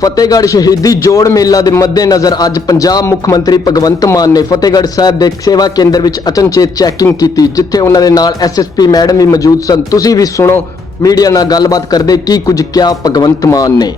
ਫਤਿਹਗੜ੍ਹ ਸ਼ਹੀਦੀ ਜੋੜ ਮੇਲਾ ਦੇ ਮੱਦੇਨਜ਼ਰ ਅੱਜ ਪੰਜਾਬ ਮੁੱਖ ਮੰਤਰੀ ਭਗਵੰਤ ਮਾਨ ਨੇ ਫਤਿਹਗੜ੍ਹ ਸਾਹਿਬ ਦੇ ਸੇਵਾ ਕੇਂਦਰ ਵਿੱਚ ਅਚਨਚੇਤ ਚੈਕਿੰਗ ਕੀਤੀ, ਜਿੱਥੇ ਉਹਨਾਂ ਦੇ ਨਾਲ ਐਸਐਸਪੀ ਮੈਡਮ ਵੀ ਮੌਜੂਦ ਸਨ। ਤੁਸੀਂ ਵੀ ਸੁਣੋ, ਮੀਡੀਆ ਨਾਲ ਗੱਲਬਾਤ ਕਰਦੇ ਕੀ ਕੁਝ ਕਿਹਾ ਭਗਵੰਤ ਮਾਨ ਨੇ।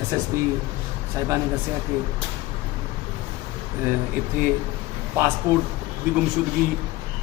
ਐਸਐਸਪੀ ਸਾਹਿਬਾਂ ਨੇ ਦੱਸਿਆ ਕਿ ਇੱਥੇ ਪਾਸਪੋਰਟ ਦੀ ਗੁੰਮਸ਼ੁਦਗੀ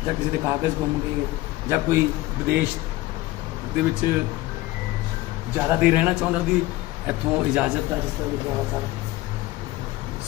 ਜਾਂ ਕਿਸੇ ਦੇ ਕਾਗਜ਼ ਗੁੰਮ ਗਏ ਜਾਂ ਕੋਈ ਵਿਦੇਸ਼ ਦੇ ਵਿੱਚ ਜ਼ਿਆਦਾ ਦੇਰ ਰਹਿਣਾ ਚਾਹੁੰਦਾ ਦੀ ਇੱਥੋਂ ਇਜਾਜ਼ਤ ਦਾ ਜਿਸ ਤਰ੍ਹਾਂ ਲਿਖਿਆ ਹੋਇਆ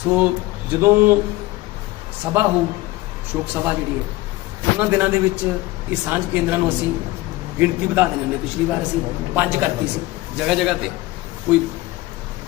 ਸੋ ਜਦੋਂ ਸਭਾ ਹੋ, ਸ਼ੋਕ ਸਭਾ ਜਿਹੜੀ ਹੈ, ਉਹਨਾਂ ਦਿਨਾਂ ਦੇ ਵਿੱਚ ਇਹ ਸਾਂਝ ਕੇਂਦਰਾਂ ਨੂੰ ਅਸੀਂ ਗਿਣਤੀ ਵਧਾ ਦੇਣੀ ਹੁੰਦੀ ਪਿਛਲੀ ਵਾਰ ਅਸੀਂ ਪੰਜ ਕਰਤੀ ਸੀ। ਜਗ੍ਹਾ ਜਗ੍ਹਾ ਤੇ ਕੋਈ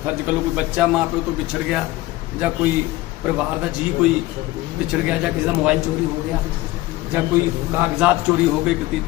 ਫਰਜ਼ ਕਰ ਕੋਈ ਬੱਚਾ ਮਾਂ ਪਿਓ ਤੋਂ ਵਿਛੜ ਗਿਆ ਜਾਂ ਕੋਈ ਪਰਿਵਾਰ ਦਾ ਜੀ ਕੋਈ ਵਿਛੜ ਗਿਆ ਜਾਂ ਕਿਸੇ ਦਾ ਮੋਬਾਈਲ ਚੋਰੀ ਹੋ ਗਿਆ ਜਾਂ ਕੋਈ ਕਾਗਜ਼ਾਤ ਚੋਰੀ ਹੋ ਗਏ ਕਿਤੇ,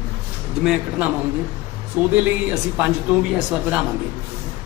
ਜਿਵੇਂ ਘਟਨਾਵਾਂ ਹੁੰਦੀਆਂ। ਸੋ ਉਹਦੇ ਲਈ ਅਸੀਂ ਪੰਜ ਤੋਂ ਵੀ ਇਸ ਵਾਰ ਵਧਾਵਾਂਗੇ।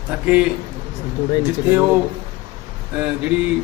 ਤਾਂ ਕਿ ਜਿੱਥੇ ਉਹ ਜਿਹੜੀ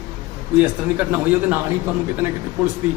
ਕੋਈ ਇਸ ਤਰ੍ਹਾਂ ਦੀ ਘਟਨਾ ਹੋਈ, ਉਹਦੇ ਨਾਲ ਹੀ ਤੁਹਾਨੂੰ ਕਿਤੇ ਨਾ ਕਿਤੇ ਪੁਲਿਸ ਦੀ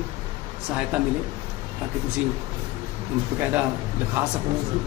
ਸਹਾਇਤਾ ਮਿਲੇ ਤਾਂ ਕਿ ਤੁਸੀਂ ਬਕਾਇਦਾ ਲਿਖਾ ਸਕੋ।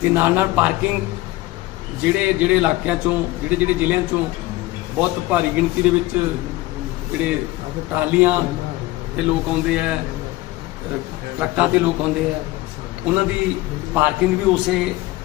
ਤੇ ਨਾਲ ਨਾਲ ਪਾਰਕਿੰਗ ਜਿਹੜੇ ਜਿਹੜੇ ਇਲਾਕਿਆਂ ਚੋਂ, ਜਿਹੜੇ ਜਿਹੜੇ ਜ਼ਿਲ੍ਹਿਆਂ ਚੋਂ ਬਹੁਤ ਭਾਰੀ ਗਿਣਤੀ ਦੇ ਵਿੱਚ ਜਿਹੜੇ ਟਰਾਲੀਆਂ ਤੇ ਲੋਕ ਆਉਂਦੇ ਆ ਟਰੱਕਾਂ ਤੇ ਲੋਕ ਆਉਂਦੇ ਆ, ਉਹਨਾਂ ਦੀ ਪਾਰਕਿੰਗ ਵੀ ਉਸੇ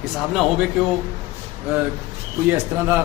ਹਿਸਾਬ ਨਾਲ ਹੋਵੇ ਕਿ ਉਹ ਕੋਈ ਇਸ ਤਰ੍ਹਾਂ ਦਾ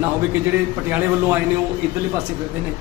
ਨਾ ਹੋਵੇ ਕਿ ਜਿਹੜੇ ਪਟਿਆਲੇ ਵੱਲੋਂ ਆਏ ਨੇ, ਉਹ ਇਧਰਲੇ ਪਾਸੇ ਫਿਰਦੇ ਨੇ,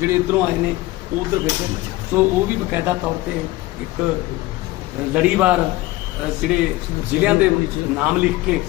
ਜਿਹੜੇ ਇਧਰੋਂ ਆਏ ਨੇ, ਉਹ ਉਧਰ ਫਿਰਦੇ ਨੇ। ਸੋ ਉਹ ਵੀ ਬਕਾਇਦਾ ਤੌਰ ਤੇ ਇੱਕ ਲੜੀਵਾਰ ਜਿਹੜੇ ਜ਼ਿਲ੍ਹਿਆਂ ਦੇ ਵਿੱਚ ਨਾਮ ਲਿਖ ਕੇ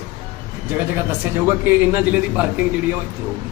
ਜਗ੍ਹਾ ਜਗ੍ਹਾ ਦੱਸਿਆ ਜਾਊਗਾ ਕਿ ਇਹਨਾਂ ਜ਼ਿਲ੍ਹੇ ਦੀ ਪਾਰਕਿੰਗ ਜਿਹੜੀ ਆ ਉਹ ਇੱਥੇ ਹੋਊਗੀ।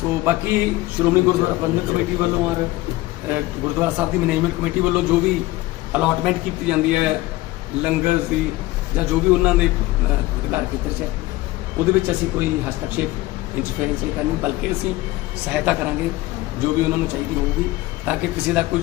ਸੋ ਬਾਕੀ ਸ਼੍ਰੋਮਣੀ ਗੁਰਦੁਆਰਾ ਪ੍ਰਬੰਧਕ ਕਮੇਟੀ ਵੱਲੋਂ ਔਰ ਗੁਰਦੁਆਰਾ ਸਾਹਿਬ ਦੀ ਮੈਨੇਜਮੈਂਟ ਕਮੇਟੀ ਵੱਲੋਂ ਜੋ ਵੀ ਅਲਾਟਮੈਂਟ ਕੀਤੀ ਜਾਂਦੀ ਹੈ, ਲੰਗਰ ਦੀ ਜਾਂ ਜੋ ਵੀ ਉਹਨਾਂ ਦੇ ਅਧਿਕਾਰ ਖੇਤਰ 'ਚ ਹੈ ਉਹਦੇ ਵਿੱਚ ਅਸੀਂ ਕੋਈ ਹਸਤਕਸ਼ੇਪ ਇੰਟਰਫੇਰੈਂਸ ਨਹੀਂ ਕਰਨੀ, ਬਲਕਿ ਅਸੀਂ ਸਹਾਇਤਾ ਕਰਾਂਗੇ, ਜੋ ਵੀ ਉਹਨਾਂ ਨੂੰ ਚਾਹੀਦੀ ਹੋਊਗੀ, ਤਾਂ ਕਿ ਕਿਸੇ ਦਾ ਕੋਈ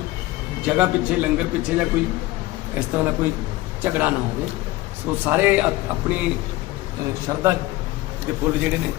ਜਗ੍ਹਾ ਪਿੱਛੇ, ਲੰਗਰ ਪਿੱਛੇ ਜਾਂ ਕੋਈ ਇਸ ਤਰ੍ਹਾਂ ਦਾ ਕੋਈ ਝਗੜਾ ਨਾ ਹੋਵੇ। ਸੋ ਸਾਰੇ ਅ- ਆਪਣੀ ਸ਼ਰਧਾ ਦੇ ਫੁੱਲ ਜਿਹੜੇ ਨੇ,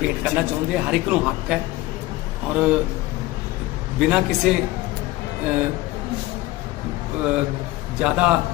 ਭੇਟ ਕਰਨਾ ਚਾਹੁੰਦੇ ਹਰ ਇੱਕ ਨੂੰ ਹੱਕ ਹੈ। ਔਰ ਬਿਨਾਂ ਕਿਸੇ ਜ਼ਿਆਦਾ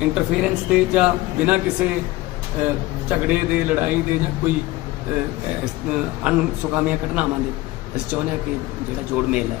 ਇੰਟਰਫੇਰੈਂਸ ਦੇ ਜਾਂ ਬਿਨਾਂ ਕਿਸੇ ਝਗੜੇ ਦੇ ਲੜਾਈ ਦੇ ਜਾਂ ਕੋਈ ਅਣਸੁਖਾਵੀਆਂ ਘਟਨਾਵਾਂ ਦੇ ਅਸੀਂ ਚਾਹੁੰਦੇ ਹਾਂ ਕਿ ਜਿਹੜਾ ਜੋੜ ਮੇਲ ਹੈ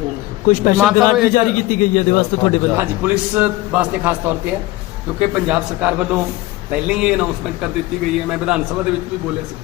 ਉਹ ਕੋਈ ਸਪੈਸ਼ਲ ਗ੍ਰਾਂਟ ਵੀ ਜਾਰੀ ਕੀਤੀ ਗਈ ਹੈ ਇਹਦੇ ਵਾਸਤੇ ਤੁਹਾਡੇ ਵੱਲੋਂ? ਹਾਂਜੀ ਪੁਲਿਸ ਵਾਸਤੇ ਖਾਸ ਤੌਰ ਤੇ ਹੈ ਕਿਉਂਕਿ ਪੰਜਾਬ ਸਰਕਾਰ ਵੱਲੋਂ ਪਹਿਲਾਂ ਹੀ ਇਹ ਅਨਾਉਂਸਮੈਂਟ ਕਰ ਦਿੱਤੀ ਗਈ ਹੈ। ਮੈਂ ਵਿਧਾਨ ਸਭਾ ਦੇ ਵਿੱਚ ਵੀ ਬੋਲਿਆ ਸੀ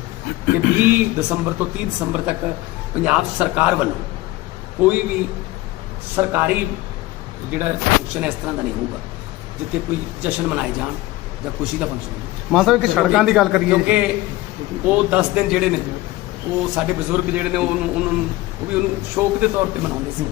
ਕਿ 20 ਦਸੰਬਰ ਤੋਂ 30 ਦਸੰਬਰ ਤੱਕ ਪੰਜਾਬ ਸਰਕਾਰ ਵੱਲੋਂ ਕੋਈ ਵੀ ਸਰਕਾਰੀ ਜਿਹੜਾ ਫੰਕਸ਼ਨ ਇਸ ਤਰ੍ਹਾਂ ਦਾ ਨਹੀਂ ਹੋਊਗਾ ਜਿੱਥੇ ਕੋਈ ਜਸ਼ਨ ਮਨਾਏ ਜਾਣ ਜਾਂ ਖੁਸ਼ੀ ਦਾ ਫੰਕਸ਼ਨ ਹੋਵੇ। ਮਾਨ ਸਾਹਿਬ ਇੱਕ ਸੜਕਾਂ ਦੀ ਗੱਲ ਕਰੀਏ। ਕਿਉਂਕਿ ਉਹ 10 ਦਿਨ ਜਿਹੜੇ ਨੇ ਉਹ ਸਾਡੇ ਬਜ਼ੁਰਗ ਜਿਹੜੇ ਨੇ ਉਹਨੂੰ ਉਹਨਾਂ ਨੂੰ ਉਹ ਵੀ ਉਹਨੂੰ ਸ਼ੌਕ ਦੇ ਤੌਰ ਤੇ ਮਨਾਉਂਦੇ ਸੀ।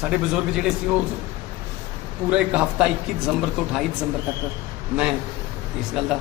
ਸਾਡੇ ਬਜ਼ੁਰਗ ਜਿਹੜੇ ਸੀ ਉਹ ਪੂਰਾ ਇੱਕ ਹਫਤਾ 21 ਦਸੰਬਰ ਤੋਂ 28 ਦਸੰਬਰ ਤੱਕ ਮੈਂ ਇਸ ਗੱਲ ਦਾ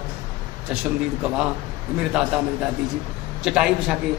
ਚਸ਼ਮਦੀਦ ਗਵਾਹ ਮੇਰੇ ਦਾਦਾ ਮੇਰੀ ਦਾਦੀ ਜੀ ਚਟਾਈ ਵਿਛਾ ਕੇ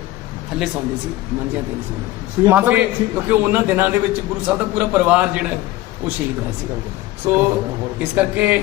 ਥੱਲੇ ਸੌਂਦੇ ਸੀ ਮੰਜਿਆਂ ਤੇ ਨਹੀਂ ਸੌਂਦੇ ਸਾਹਿਬ ਕਿਉਂਕਿ ਉਹਨਾਂ ਦਿਨਾਂ ਦੇ ਵਿੱਚ ਗੁਰੂ ਸਾਹਿਬ ਦਾ ਪੂਰਾ ਪਰਿਵਾਰ ਜਿਹੜਾ ਉਹ ਸ਼ਹੀਦ ਹੋਇਆ ਸੀ। ਸੋ ਇਸ ਕਰਕੇ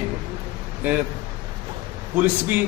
ਪੁਲਿਸ ਵੀ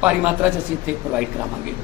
ਭਾਰੀ ਮਾਤਰਾ 'ਚ ਅਸੀਂ ਇੱਥੇ ਪ੍ਰੋਵਾਈਡ ਕਰਾਵਾਂਗੇ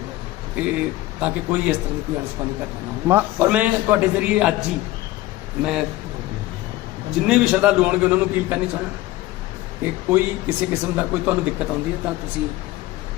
ਤੇ ਤਾਂ ਕਿ ਕੋਈ ਇਸ ਤਰ੍ਹਾਂ ਦੀ ਕੋਈ ਅਣਸੁਖਾਵੀ ਘਟਨਾ ਨਾ ਮਾ- ਹੋਵੇ ਔਰ ਮੈਂ ਤੁਹਾਡੇ ਜ਼ਰੀਏ ਅੱਜ ਹੀ ਮੈਂ ਜਿੰਨੇ ਵੀ ਸ਼ਰਧਾਲੂ ਆਉਣਗੇ ਉਹਨਾਂ ਨੂੰ ਅਪੀਲ ਕਰਨੀ ਚਾਹੁੰਦਾ ਕਿ ਕੋਈ ਕਿਸੇ ਕਿਸਮ ਦਾ ਕੋਈ ਤੁਹਾਨੂੰ ਦਿੱਕਤ ਆਉਂਦੀ ਹੈ ਤਾਂ ਤੁਸੀਂ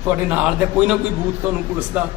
ਤੁਹਾਡੇ ਨਾਲ ਦਾ ਕੋਈ ਨਾ ਕੋਈ ਬੂਥ ਤੁਹਾਨੂੰ ਪੁਲਿਸ ਦਾ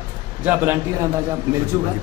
ਜਾਂ ਵਲੰਟੀਅਰਾਂ ਦਾ ਜਾਂ ਮਿਲ ਜੂਗਾ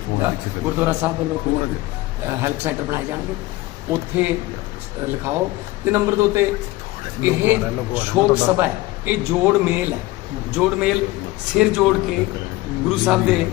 ਗੁਰਦੁਆਰਾ ਸਾਹਿਬ ਵੱਲੋਂ ਕੋਈ ਹੈਲਪ ਸੈਂਟਰ ਬਣਾਏ ਜਾਣਗੇ। ਉੱਥੇ ਲਿਖਾਓ। ਤੇ ਨੰਬਰ ਦੋ ਤੇ ਇਹ ਸ਼ੋਕ ਸਭਾ ਹੈ। ਇਹ ਜੋੜ ਮੇਲ ਹੈ। ਜੋੜ ਮੇਲ ਸਿਰ ਜੋੜ ਕੇ ਗੁਰੂ ਸਾਹਿਬ ਦੇ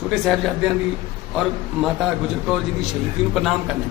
ਛੋਟੇ ਸਾਹਿਬਜ਼ਾਦਿਆਂ ਦੀ ਔਰ ਮਾਤਾ ਗੁਜਰ ਕੌਰ ਜੀ ਦੀ ਸ਼ਹੀਦੀ ਨੂੰ ਪ੍ਰਣਾਮ ਕਰਨਾ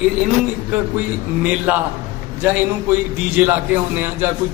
ਇਹ ਇਹਨੂੰ ਇੱਕ ਕੋਈ ਮੇਲਾ ਜਾਂ ਇਹਨੂੰ ਕੋਈ ਡੀਜੇ ਲਾ ਕੇ ਆਉਂਦੇ ਆ ਜਾਂ ਕੋਈ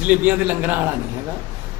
ਜਲੇਬੀਆਂ ਦੇ ਲੰਗਰਾਂ ਵਾਲਾ ਨਹੀਂ ਹੈਗਾ।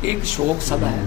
ਇਹ ਇੱਕ ਸ਼ੋਕ ਸਭਾ ਹੈ।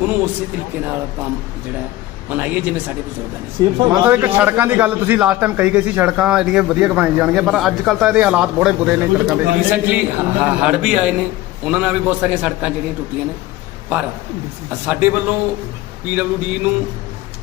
ਉਹਨੂੰ ਉਸੇ ਤਰੀਕੇ ਨਾਲ ਆਪਾਂ ਜਿਹੜਾ ਹੈ ਮਨਾਈਏ ਜਿਵੇਂ ਸਾਡੇ ਬਜ਼ੁਰਗਾਂ ਨੇ। ਮਾਨ ਸਾਹਿਬ ਇੱਕ ਸੜਕਾਂ ਦੀ ਗੱਲ ਤੁਸੀਂ ਲਾਸਟ ਟਾਈਮ ਕਹੀ ਗਈ ਸੀ ਸੜਕਾਂ ਜਿਹੜੀਆਂ ਵਧੀਆ ਬਣਾਈ ਜਾਣਗੀਆਂ ਪਰ ਅੱਜ ਕੱਲ ਤਾਂ ਇਹਦੇ ਹਾਲਾਤ ਬੜੇ ਬੁਰੇ ਨੇ ਸੜਕਾਂ ਦੇ। ਰੀਸੈਂਟਲੀ ਹੜ੍ਹ ਵੀ ਆਏ ਨੇ ਉਹਨਾਂ ਨਾਲ ਵੀ ਬਹੁਤ ਸਾਰੀਆਂ ਸੜਕਾਂ ਜਿਹੜੀਆਂ ਟੁੱਟੀਆਂ ਨੇ। ਪਰ ਸਾਡੇ ਵੱਲੋਂ ਪੀਡਬਲਯੂਡੀ ਨੂੰ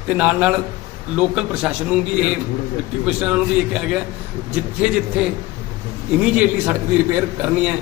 ਤੇ ਨਾਲ ਨਾਲ ਲੋਕਲ ਪ੍ਰਸ਼ਾਸਨ ਨੂੰ ਵੀ ਇਹ ਡਿਪਟੀ ਕਮਿਸ਼ਨਰ ਨੂੰ ਵੀ ਇਹ ਕਿਹਾ ਗਿਆ ਜਿੱਥੇ ਜਿੱਥੇ ਇਮੀਡੀਏਟਲੀ ਸੜਕ ਦੀ ਰਿਪੇਅਰ ਕਰਨੀ ਹੈ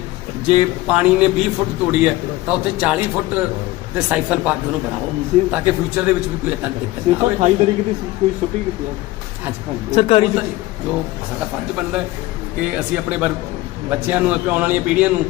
ਜੇ ਪਾਣੀ ਨੇ 20 ਫੁੱਟ ਤੋੜੀ ਹੈ ਤਾਂ ਉੱਥੇ 40 ਫੁੱਟ ਦੇ ਸਾਈਫਨ ਪਾ ਕੇ ਉਹਨੂੰ ਬਣਾਓ ਤਾਂ ਕਿ ਫਿਊਚਰ ਦੇ ਵਿੱਚ ਵੀ ਕੋਈ ਏਦਾਂ ਦੀ ਦਿੱਕਤ ਨਾ ਹੋਵੇ 28 ਤਰੀਕ ਦੀ ਕੋਈ ਛੁੱਟੀ ਕੀਤੀ ਹੈ ਹਾਂਜੀ। ਸਰਕਾਰੀ ਤਾਂ ਜੋ ਸਾਡਾ ਫਰਜ਼ ਬਣਦਾ ਹੈ ਕਿ ਅਸੀਂ ਆਪਣੇ ਬਰ- ਬੱਚਿਆਂ ਨੂੰ ਅੱਗੇ ਆਉਣ ਵਾਲੀਆਂ ਪੀੜ੍ਹੀਆਂ ਨੂੰ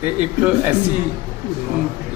ਤੇ ਇੱਕ ਐਸੀ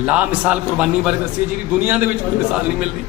ਲਾ ਮਿਸਾਲ ਕੁਰਬਾਨੀ ਬਾਰੇ ਦੱਸੀ ਜਿਹੜੀ ਦੁਨੀਆ ਦੇ ਵਿੱਚ ਕੋਈ ਮਿਸਾਲ ਨਹੀਂ ਮਿਲਦੀ।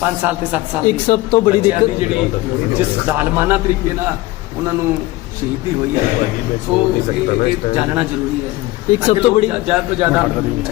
5 ਸਾਲ ਤੇ 7 ਸਾਲ ਇੱਕ ਸਭ ਤੋਂ ਬੜੀ ਦਿੱਕਤ- ਜਿਹੜੀ ਜਿਸ ਜ਼ਾਲਮਾਨਾ ਤਰੀਕੇ ਨਾਲ ਉਹਨਾਂ ਨੂੰ ਸ਼ਹੀਦੀ ਹੋਈ ਹੈ। ਸੋ ਇਹ ਇਹ ਜਾਣਨਾ ਜ਼ਰੂਰੀ ਹੈ। ਇੱਕ ਸਭ ਤੋਂ ਬੜੀ- ਜ਼ਿਆਦਾ ਤੋਂ ਜ਼ਿਆਦਾ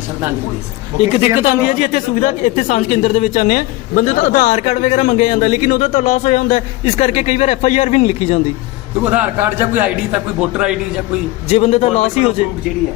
ਸ਼ਰਧਾਂਜਲੀ ਦੇ ਇੱਕ ਦਿੱਕਤ ਆਉਂਦੀ ਹੈ ਜੀ ਇੱਥੇ ਸੁਵਿਧਾ ਇੱਥੇ ਸਾਂਝ ਕੇਂਦਰ ਦੇ ਵਿੱਚ ਆਨੇ ਆ ਬੰਦੇ ਤੋਂ ਆਧਾਰ ਕਾਰਡ ਵਗੈਰਾ ਮੰਗਿਆ ਜਾਂਦਾ ਲੇਕਿਨ ਉਹਦਾ ਤਾਂ ਲਾਸ ਹੋਇਆ ਹੁੰਦਾ ਹੈ। ਇਸ ਕਰਕੇ ਕਈ ਵਾਰ ਐਫ ਆਈ ਆਰ ਵੀ ਨਹੀਂ ਲਿਖੀ ਜਾਂਦੀ। ਤੂੰ ਆਧਾਰ ਕਾਰਡ ਜਾਂ ਕੋਈ ਆਈਡੀ ਤਾਂ ਕੋਈ ਵੋਟਰ ਆਈਡੀ ਜਾਂ ਕੋਈ ਜੇ ਬੰਦੇ ਦਾ loss ਹੀ ਹੋ ਜੇ। ਜਿਹੜੀ ਹੈ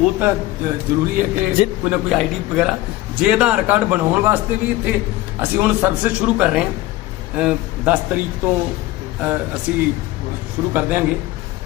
ਉਹ ਤਾਂ ਅ, ਜ਼ਰੂਰੀ ਹੈ ਕਿ ਜੇ- ਕੋਈ ਨਾ ਕੋਈ ਆਈਡੀ ਵਗੈਰਾ। ਜੇ ਆਧਾਰ ਕਾਰਡ ਬਣਾਉਣ ਵਾਸਤੇ ਵੀ ਇੱਥੇ ਅਸੀਂ ਹੁਣ ਸਰਵਿਸ ਸ਼ੁਰੂ ਕਰ ਰਹੇ ਹਾਂ ਅ, 10 ਤਰੀਕ ਤੋਂ ਅ, ਅਸੀਂ ਸ਼ੁਰੂ ਕਰ ਦਿਆਂਗੇ।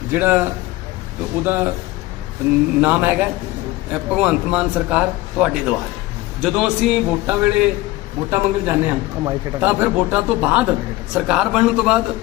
ਜਿਹੜਾ ਉਹਦਾ ਨਾਮ ਹੈਗਾ ਅ, ਭਗਵੰਤ ਮਾਨ ਸਰਕਾਰ ਤੁਹਾਡੇ ਦੁਆਰ ਜਦੋਂ ਅਸੀਂ ਵੋਟਾਂ ਵੇਲੇ ਵੋਟਾਂ ਮੰਗਣ ਜਾਂਦੇ ਹਾਂ ਤਾਂ ਫਿਰ ਵੋਟਾਂ ਤੋਂ ਬਾਅਦ ਸਰਕਾਰ ਬਣਨ ਤੋਂ ਬਾਅਦ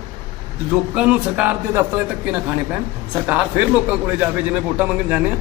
ਲੋਕਾਂ ਨੂੰ ਸਰਕਾਰ ਦੇ ਦਫ਼ਤਰਾਂ ਧੱਕੇ ਨਾ ਖਾਣੇ ਪੈਣ। ਸਰਕਾਰ ਫਿਰ ਲੋਕਾਂ ਕੋਲੇ ਜਾਵੇ ਜਿਵੇਂ ਵੋਟਾਂ ਮੰਗਣ ਜਾਂਦੇ ਆ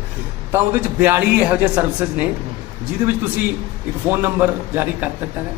ਤਾਂ ਉਹਦੇ 'ਚ 42 ਇਹੋ ਜਿਹੇ ਸਰਵਿਸਿਜ਼ ਨੇ ਜਿਹਦੇ ਵਿੱਚ ਤੁਸੀਂ ਇੱਕ ਫੋਨ ਨੰਬਰ ਜਾਰੀ ਕਰ ਦਿੱਤਾ ਹੈ।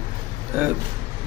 ਅਹ,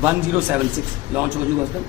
1076 ਲਾਂਚ ਹੋ ਜੂਗਾ ਉਸ ਦਿਨ।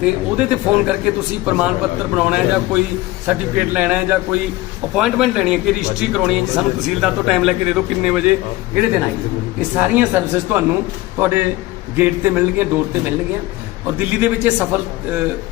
ਤੇ ਉਹਦੇ ਤੇ ਫੋਨ ਕਰਕੇ ਤੁਸੀਂ ਪ੍ਰਮਾਣ ਪੱਤਰ ਬਣਾਉਣਾ ਹੈ ਜਾਂ ਕੋਈ ਸਰਟੀਫਿਕੇਟ ਲੈਣਾ ਹੈ ਜਾਂ ਕੋਈ ਅਪਾਇੰਟਮੈਂਟ ਲੈਣੀ ਹੈ ਕਿ ਰਜਿਸਟਰੀ ਕਰਾਉਣੀ ਹੈ ਜੀ, ਸਾਨੂੰ ਤਹਿਸੀਲਦਾਰ ਤੋਂ ਟਾਈਮ ਲੈ ਕੇ ਦੇ ਦਿਓ ਕਿੰਨੇ ਵਜੇ, ਕਿਹੜੇ ਦਿਨ ਆਈ ਇਹ ਸਾਰੀਆਂ ਸਰਵਿਸਿਜ਼ ਤੁਹਾਨੂੰ ਤੁਹਾਡੇ ਗੇਟ ਤੇ ਮਿਲਣਗੀਆਂ ਡੋਰ ਤੇ ਮਿਲਣਗੀਆਂ। ਔਰ ਦਿੱਲੀ ਦੇ ਵਿੱਚ ਇਹ ਸਫਲ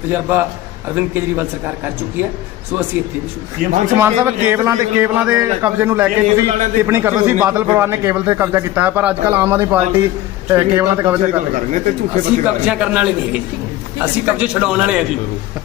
ਤਜਰਬਾ ਅਰਵਿੰਦ ਕੇਜਰੀਵਾਲ ਸਰਕਾਰ ਕਰ ਚੁੱਕੀ ਹੈ ਸੋ ਅਸੀਂ ਇੱਥੇ ਵੀ ਸ਼ੁਰੂ ਕਰਾਂਗੇ। ਮਾਨ ਸਮਾਨ ਸਾਹਿਬ ਕੇਬਲਾਂ ਦੇ ਕੇਬਲਾਂ ਦੇ ਕਬਜ਼ੇ ਨੂੰ ਲੈ ਕੇ ਤੁਸੀਂ ਟਿੱਪਣੀ ਕਰਦੇ ਸੀ ਬਾਦਲ ਪਰਿਵਾਰ ਨੇ ਕੇਬਲ ਤੇ ਕਬਜ਼ਾ ਕੀਤਾ ਹੈ ਪਰ ਅੱਜ ਕੱਲ ਆਮ ਆਦਮੀ ਪਾਰਟੀ ਕੇਬਲਾਂ ਤੇ ਕਬਜ਼ਾ ਕਰ ਰਹੀ ਹੈ। ਅਸੀਂ ਕਬਜ਼ਾ ਕਰਨ ਵਾਲੇ ਨਹੀਂ ਹੈਗੇ ਜੀ। ਅਸੀਂ ਕਬਜ਼ੇ ਛਡਾਉਣ ਵਾਲੇ ਆ ਜੀ।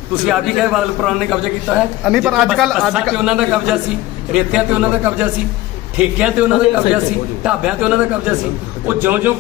ਤੁਸੀਂ ਆਪ ਹੀ ਕਹੇ ਬਾਦਲ ਪੁਰਾਣ ਨੇ ਕਬਜ਼ਾ ਕੀਤਾ ਹੈ ਨਹੀਂ, ਪਰ ਜਿੱਥੇ ਅੱਜ-ਕੱਲ੍ਹ- ਬੱਸਾਂ ਅੱਜ-ਕੱਲ੍ਹ- ਤੇ ਉਹਨਾਂ ਦਾ ਕਬਜ਼ਾ ਸੀ ਰੇਤਿਆਂ ਤੇ ਉਹਨਾਂ ਦਾ ਕਬਜ਼ਾ ਸੀ ਠੇਕਿਆਂ ਤੇ ਉਹਨਾਂ ਦਾ ਕਬਜ਼ਾ ਸੀ ਢਾਬਿਆਂ ਤੇ ਉਹਨਾਂ ਦਾ ਕਬਜ਼ਾ ਸੀ। ਉਹ ਜਿਉਂ-ਜਿਉਂ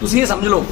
ਤੁਸੀਂ ਇਹ ਸਮਝ ਲਓ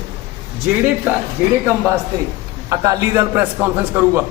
ਜਿਹੜੇ ਜਿਹੜੇ ਕੰਮ ਵਾਸਤੇ ਅਕਾਲੀ ਦਲ ਪ੍ਰੈਸ ਕਾਨਫਰੰਸ ਕਰੂਗਾ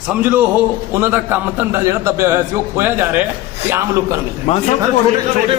ਸਮਝ ਲਓ ਉਹ ਉਹਨਾਂ ਦਾ ਕੰਮ ਧੰਦਾ ਜਿਹੜਾ ਦੱਬਿਆ ਹੋਇਆ ਸੀ ਉਹ ਖੋਇਆ ਜਾ ਰਿਹਾ ਹੈ ਤੇ ਆਮ ਲੋਕਾਂ ਨੂੰ ਮਿਲ ਰਿਹਾ ਹੈ। ਮਾਨ ਸਾਹਿਬ ਛੋਟੇ